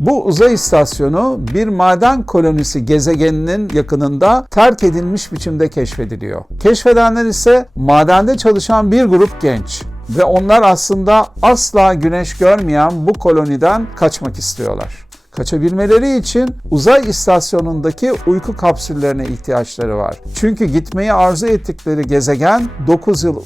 Bu uzay istasyonu bir maden kolonisi gezegeninin yakınında terk edilmiş biçimde keşfediliyor. Keşfedenler ise madende çalışan bir grup genç ve onlar aslında asla güneş görmeyen bu koloniden kaçmak istiyorlar. Kaçabilmeleri için uzay istasyonundaki uyku kapsüllerine ihtiyaçları var. Çünkü gitmeyi arzu ettikleri gezegen 9 yıl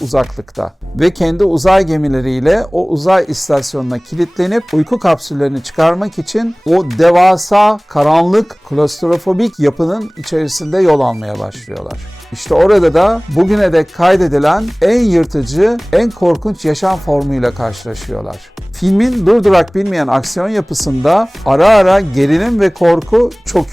uzaklıkta ve kendi uzay gemileriyle o uzay istasyonuna kilitlenip uyku kapsüllerini çıkarmak için o devasa, karanlık, klostrofobik yapının içerisinde yol almaya başlıyorlar. İşte orada da bugüne dek kaydedilen en yırtıcı, en korkunç yaşam formuyla karşılaşıyorlar. Filmin durdurak bilmeyen aksiyon yapısında ara ara gerilim ve korku çok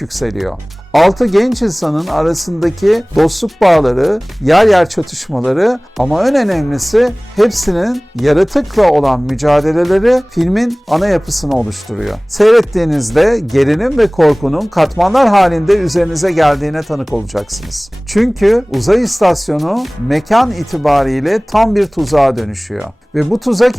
yükseliyor. Altı genç insanın arasındaki dostluk bağları, yer yer çatışmaları ama en önemlisi hepsinin yaratıkla olan mücadeleleri filmin ana yapısını oluşturuyor. Seyrettiğinizde gerilim ve korkunun katmanlar halinde üzerinize geldiğine tanık olacaksınız. Çünkü uzay istasyonu mekan itibariyle tam bir tuzağa dönüşüyor. Ve bu tuzak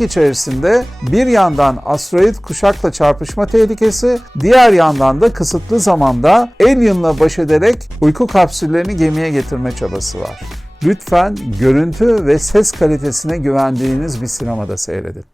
içerisinde bir yandan asteroid kuşakla çarpışma tehlikesi, diğer yandan da kısıtlı zamanda Alien'la baş ederek uyku kapsüllerini gemiye getirme çabası var. Lütfen görüntü ve ses kalitesine güvendiğiniz bir sinemada seyredin.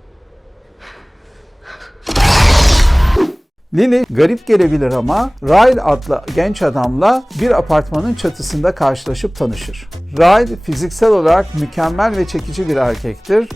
Lily garip gelebilir ama Ryle adlı genç adamla bir apartmanın çatısında karşılaşıp tanışır. Ryle fiziksel olarak mükemmel ve çekici bir erkektir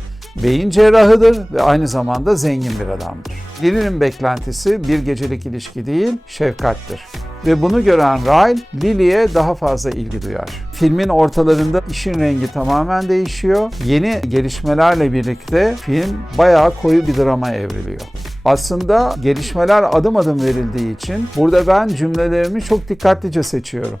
beyin cerrahıdır ve aynı zamanda zengin bir adamdır. Lily'nin beklentisi bir gecelik ilişki değil, şefkattir. Ve bunu gören Ryle, Lily'e daha fazla ilgi duyar. Filmin ortalarında işin rengi tamamen değişiyor. Yeni gelişmelerle birlikte film bayağı koyu bir drama evriliyor. Aslında gelişmeler adım adım verildiği için burada ben cümlelerimi çok dikkatlice seçiyorum.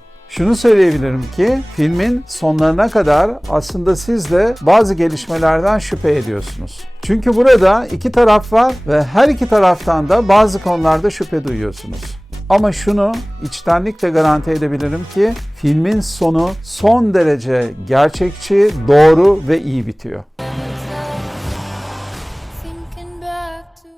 Şunu söyleyebilirim ki filmin sonlarına kadar aslında siz de bazı gelişmelerden şüphe ediyorsunuz. Çünkü burada iki taraf var ve her iki taraftan da bazı konularda şüphe duyuyorsunuz. Ama şunu içtenlikle garanti edebilirim ki filmin sonu son derece gerçekçi, doğru ve iyi bitiyor.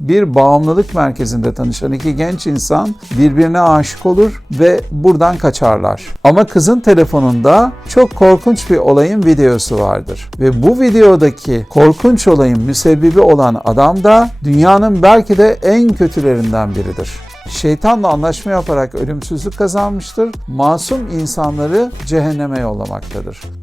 Bir bağımlılık merkezinde tanışan iki genç insan birbirine aşık olur ve buradan kaçarlar. Ama kızın telefonunda çok korkunç bir olayın videosu vardır. Ve bu videodaki korkunç olayın müsebbibi olan adam da dünyanın belki de en kötülerinden biridir. Şeytanla anlaşma yaparak ölümsüzlük kazanmıştır. Masum insanları cehenneme yollamaktadır.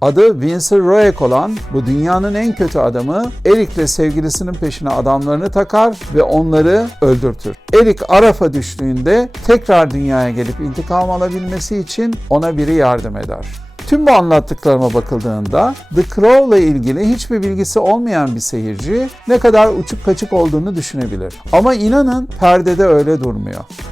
Adı Vincent Roek olan bu dünyanın en kötü adamı Eric'le sevgilisinin peşine adamlarını takar ve onları öldürtür. Eric Araf'a düştüğünde tekrar dünyaya gelip intikam alabilmesi için ona biri yardım eder. Tüm bu anlattıklarıma bakıldığında The Crow ile ilgili hiçbir bilgisi olmayan bir seyirci ne kadar uçuk kaçık olduğunu düşünebilir. Ama inanın perdede öyle durmuyor.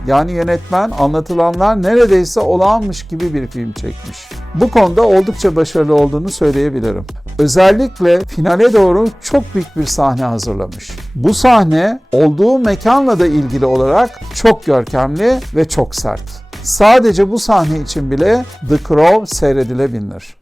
Yani yönetmen anlatılanlar neredeyse olağanmış gibi bir film çekmiş. Bu konuda oldukça başarılı olduğunu söyleyebilirim. Özellikle finale doğru çok büyük bir sahne hazırlamış. Bu sahne olduğu mekanla da ilgili olarak çok görkemli ve çok sert. Sadece bu sahne için bile The Crow seyredilebilir.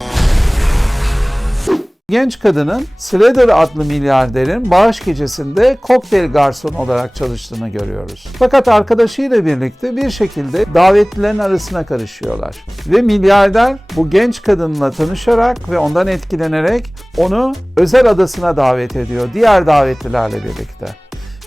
Genç kadının Slater adlı milyarderin bağış gecesinde kokteyl garsonu olarak çalıştığını görüyoruz. Fakat arkadaşıyla birlikte bir şekilde davetlilerin arasına karışıyorlar. Ve milyarder bu genç kadınla tanışarak ve ondan etkilenerek onu özel adasına davet ediyor diğer davetlilerle birlikte.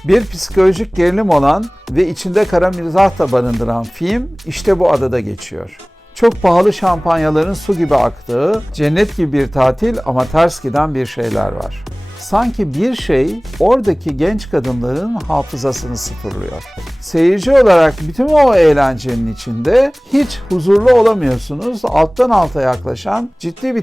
Bir psikolojik gerilim olan ve içinde kara mizah da barındıran film işte bu adada geçiyor. Çok pahalı şampanyaların su gibi aktığı, cennet gibi bir tatil ama ters giden bir şeyler var. Sanki bir şey oradaki genç kadınların hafızasını sıfırlıyor. Seyirci olarak bütün o eğlencenin içinde hiç huzurlu olamıyorsunuz. Alttan alta yaklaşan ciddi bir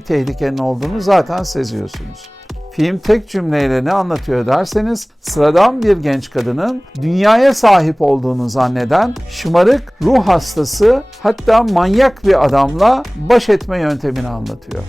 tehlikenin olduğunu zaten seziyorsunuz. Film tek cümleyle ne anlatıyor derseniz sıradan bir genç kadının dünyaya sahip olduğunu zanneden şımarık ruh hastası hatta manyak bir adamla baş etme yöntemini anlatıyor.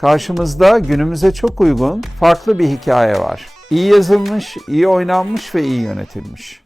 Karşımızda günümüze çok uygun farklı bir hikaye var. İyi yazılmış, iyi oynanmış ve iyi yönetilmiş.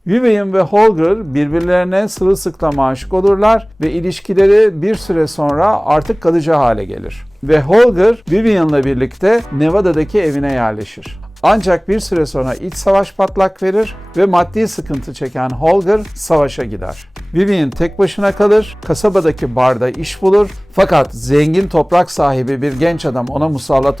Vivian ve Holger birbirlerine sırılsıklam aşık olurlar ve ilişkileri bir süre sonra artık kalıcı hale gelir. Ve Holger, Vivian'la birlikte Nevada'daki evine yerleşir. Ancak bir süre sonra iç savaş patlak verir ve maddi sıkıntı çeken Holger savaşa gider. Vivian tek başına kalır, kasabadaki barda iş bulur fakat zengin toprak sahibi bir genç adam ona musallat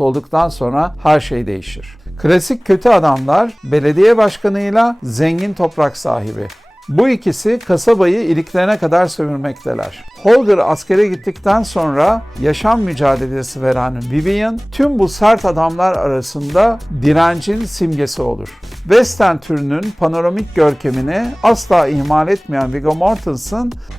olduktan sonra her şey değişir. Klasik kötü adamlar belediye başkanıyla zengin toprak sahibi. Bu ikisi kasabayı iliklerine kadar sömürmekteler. Holger askere gittikten sonra yaşam mücadelesi veren Vivian tüm bu sert adamlar arasında direncin simgesi olur. Western türünün panoramik görkemini asla ihmal etmeyen Viggo Mortensen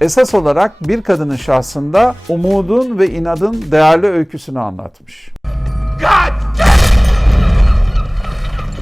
esas olarak bir kadının şahsında umudun ve inadın değerli öyküsünü anlatmış.